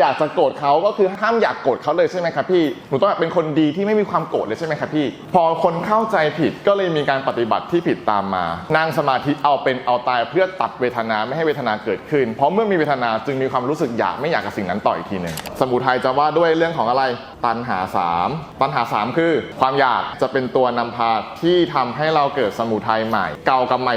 อยากจะโกรธเขาก็คือห้ามอยากโกรธเขาเลยใช่ไหมครับพี่ หนูต้องเป็นคนดีที่ไม่มีความโกรธเลยใช่ไหมครับพี่ พอคนเข้าใจผิดก็เลยมีการปฏิบัติที่ผิดตามมา นั่งสมาธิเอาเป็นเอาตายเพื่อตัดเวทนาไม่ให้เวทนาเกิดขึ้น เพราะเมื่อมีเวทนาจึงมีความรู้สึกอยากไม่อยากกับสิ่งนั้นต่ออีกทีหนึ่งสมุทัยจะว่าด้วยเรื่องของอะไร ตัณหาสามตัณหาสามคือ ความอยากจะเป็นตัวนำพาที่ทำให้เราเกิดสมุทัยใหม่ เก่ากับใหม่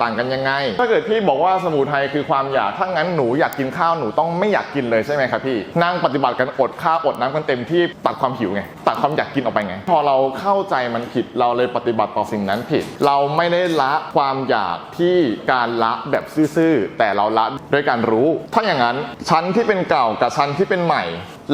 ต่างกันยังไง ถ้าเกิดพี่บอกว่าสมุทัยคือความอยากถ้างั้นหนูอยากกินข้าวหนูต้องไม่อยากกินเลยใช่ไหมครับพี่นั่งปฏิบัติกันอดข้าวอดน้ำกันเต็มที่ตัดความหิวไงตัดความอยากกินออกไปไง พอเราเข้าใจมันผิดเราเลยปฏิบัติต่อสิ่งนั้นผิด เราไม่ได้ละความอยากที่การละแบบซื่อๆแต่เราละด้วยการรู้ ถ้าอย่างนั้นชั้นที่เป็นเก่ากับชั้นที่เป็นใหม่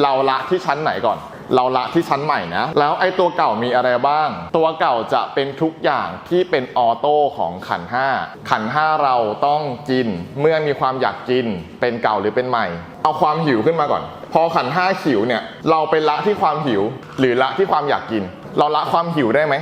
เราละที่ชั้นไหนก่อน เราละที่ชั้นใหม่นะ แล้วไอ้ตัวเก่ามีอะไรบ้าง ตัวเก่าจะเป็นทุกอย่างที่เป็นออโต้ของขันห้าขันห้าเราต้องกิน เมื่อมีความอยากกิน เป็นเก่าหรือเป็นใหม่ เอาความหิวขึ้นมาก่อน พอขันห้าหิวเนี่ย เราไปละที่ความหิว หรือละที่ความอยากกิน เราละความหิวได้ไหม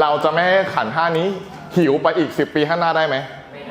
เราจะไม่ให้ขันห้านี้หิวไปอีก 10 ปีข้างหน้าได้ไหม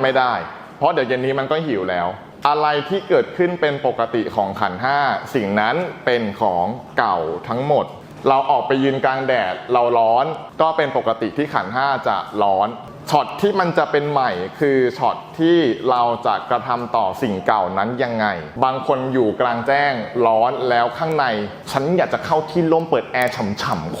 ไม่ได้ เพราะเดี๋ยวเย็นนี้มันก็หิวแล้ว อะไรที่เกิดขึ้นเป็นปกติของขันห้าสิ่งนั้นเป็นของเก่าทั้งหมด เราออกไปยืนกลางแดดเราร้อนก็เป็นปกติที่ขันห้าจะร้อนช็อตที่มันจะเป็นใหม่คือช็อตที่เราจะกระทำต่อสิ่งเก่านั้นยังไง บางคนอยู่กลางแจ้งร้อนแล้วข้างใน ฉันอยากจะเข้าที่ร่มเปิดแอร์ฉ่ำๆค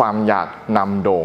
วามอยากนำโด่ง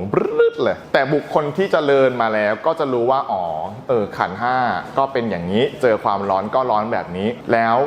เลยแต่บุคคลที่จเจริญมาแล้วก็จะรู้ว่าอ๋อเออขันธ์ห้าก็เป็นอย่างนี้ เจอความร้อนก็ร้อนแบบนี้ แล้ว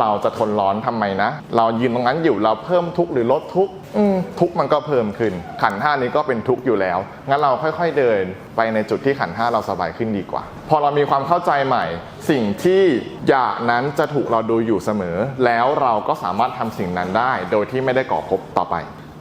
เราจะทนร้อนทำไมนะ เรายืนตรงนั้นอยู่เราเพิ่มทุกข์หรือลดทุกข์อืมทุกข์มันก็เพิ่มขึ้น ขันธ์ห้านี้ก็เป็นทุกข์อยู่แล้ว งั้นเราค่อยๆเดินไปในจุดที่ขันธ์ห้าเราสบายขึ้นดีกว่า พอเรามีความเข้าใจใหม่ สิ่งที่อยากนั้นจะถูกเราดูอยู่เสมอ แล้วเราก็สามารถทำสิ่งนั้นได้ โดยที่ไม่ได้ก่อภพต่อไป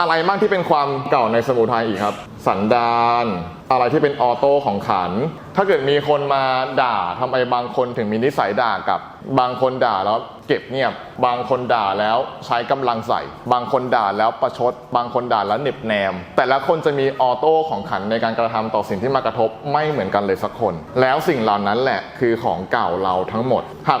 อะไรบ้างที่เป็นความเก่าในสมุทัยอีกครับ สันดาน อะไรที่เป็นออโต้ของขัน ถ้าเกิดมีคนมาด่าทำไมบางคนถึงมีนิสัยด่ากับบางคนด่าแล้วเก็บเงียบ บางคนด่าแล้วใช้กำลังใส่ บางคนด่าแล้วประชด บางคนด่าแล้วเน็บแนม แต่ละคนจะมีออโต้ของขันในการกระทำต่อสิ่งที่มากระทบไม่เหมือนกันเลยสักคน แล้วสิ่งเหล่านั้นแหละคือของเก่าเราทั้งหมด หาก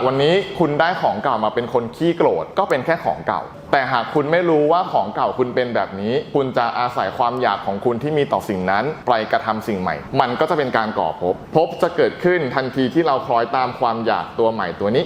วันนี้คุณได้ของเก่ามาเป็นคนขี้โกรธก็เป็นแค่ของเก่า แต่หากคุณไม่รู้ว่าของเก่าคุณเป็นแบบนี้ คุณจะอาศัยความอยากของคุณที่มีต่อสิ่งนั้น ไปกระทำสิ่งใหม่ มันก็จะเป็นการก่อภพภพจะเกิดขึ้นทันทีที่เราคล้อยตามความอยากตัวใหม่ตัวนี้